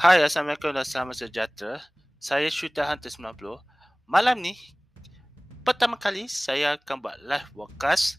Hai, Assalamualaikum dan selamat sejahtera. Saya Syuta Hunter 90. Malam ni, pertama kali saya akan buat live podcast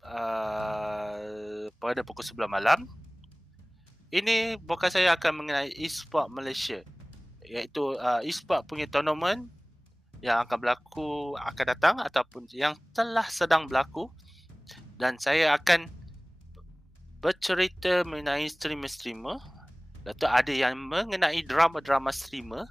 uh, pada pukul 11 malam. Ini podcast saya akan mengenai e-sport Malaysia. Iaitu uh, e-sport punya tournament yang akan berlaku akan datang ataupun yang telah sedang berlaku. Dan saya akan bercerita mengenai streamer-streamer Lepas ada yang mengenai drama-drama streamer.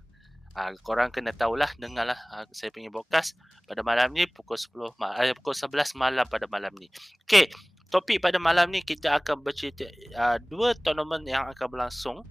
Ha, korang kena tahulah, dengarlah ha, saya punya podcast pada malam ni pukul 10 eh, pukul 11 malam pada malam ni. Okey, topik pada malam ni kita akan bercerita uh, dua tournament yang akan berlangsung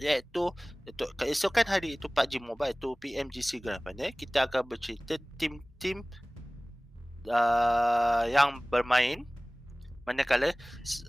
iaitu itu keesokan hari itu PUBG Mobile itu PMGC Grand Final kita akan bercerita tim-tim uh, yang bermain manakala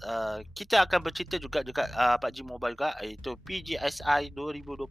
uh, kita akan bercerita juga juga uh, PUBG Mobile juga iaitu PGSI 2021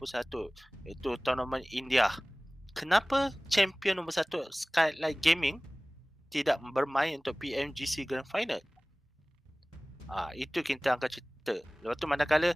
iaitu tournament India. Kenapa champion nombor satu Skylight Gaming tidak bermain untuk PMGC Grand Final? Ah uh, itu kita akan cerita. Lepas tu manakala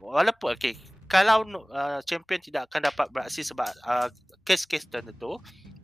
walaupun okey kalau uh, champion tidak akan dapat beraksi sebab uh, kes-kes tertentu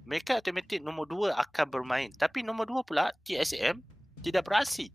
mereka automatik nombor dua akan bermain tapi nombor dua pula TSM tidak beraksi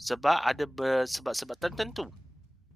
sebab ada sebab-sebab tertentu.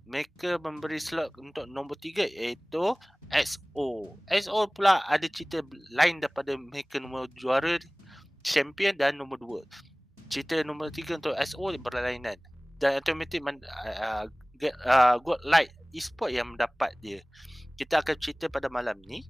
Mereka memberi slot untuk nombor tiga iaitu XO. XO pula ada cerita lain daripada mereka nombor juara champion dan nombor dua. Cerita nombor tiga untuk XO berlainan. Dan automatic man, uh, uh, good light e-sport yang mendapat dia. Kita akan cerita pada malam ni.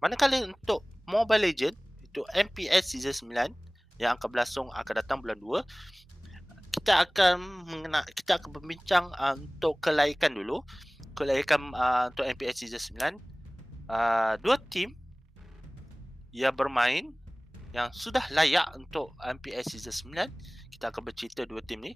Manakala untuk Mobile Legend itu MPS Season 9 yang akan berlangsung akan datang bulan 2 kita akan mengenal kita akan berbincang uh, untuk kelaikan dulu. Kelaikan uh, untuk MPS Season 9 uh, dua tim yang bermain yang sudah layak untuk MPS Season 9 kita akan bercerita dua tim ni.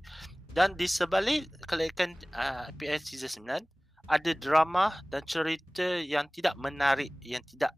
Dan di sebalik kelaikan uh, MPS Season 9 ada drama dan cerita yang tidak menarik yang tidak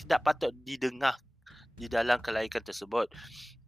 tidak patut didengar di dalam kelaikan tersebut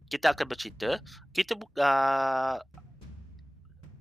kita akan bercerita kita buka uh,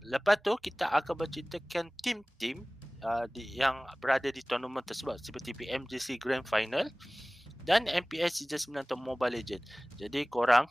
lepas tu kita akan berceritakan tim-tim uh, di, yang berada di tournament tersebut seperti PMGC Grand Final dan MPS Season 9 atau Mobile Legend. Jadi korang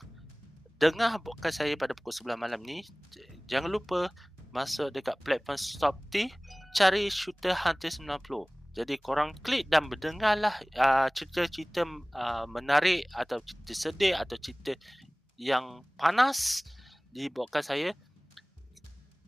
dengar podcast saya pada pukul 9 malam ni jangan lupa masuk dekat platform Stop T cari Shooter Hunter 90. Jadi korang klik dan berdengarlah uh, cerita-cerita uh, menarik atau cerita sedih atau cerita yang panas di podcast saya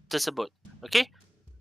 tersebut. Okey.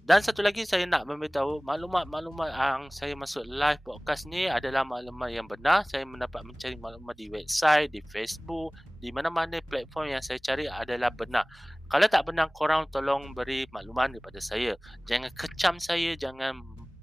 Dan satu lagi saya nak memberitahu maklumat-maklumat yang saya masuk live podcast ni adalah maklumat yang benar. Saya mendapat mencari maklumat di website, di Facebook, di mana-mana platform yang saya cari adalah benar. Kalau tak benar korang tolong beri maklumat kepada saya. Jangan kecam saya, jangan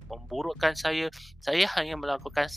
memburukkan saya. Saya hanya melakukan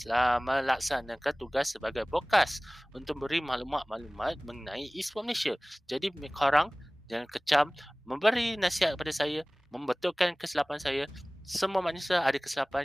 melaksanakan tugas sebagai podcast untuk beri maklumat-maklumat mengenai e-sport Malaysia. Jadi korang jangan kecam memberi nasihat kepada saya, membetulkan kesilapan saya. Semua manusia ada kesilapan.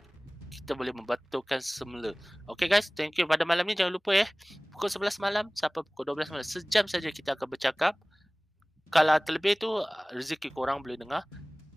Kita boleh membetulkan semula. Okay guys, thank you. Pada malam ni jangan lupa ya. Pukul 11 malam sampai pukul 12 malam. Sejam saja kita akan bercakap. Kalau terlebih tu rezeki korang boleh dengar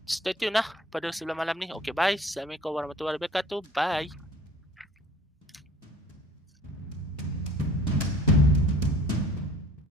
stay tune lah pada sebelah malam ni. Okay, bye. Assalamualaikum warahmatullahi wabarakatuh. Bye.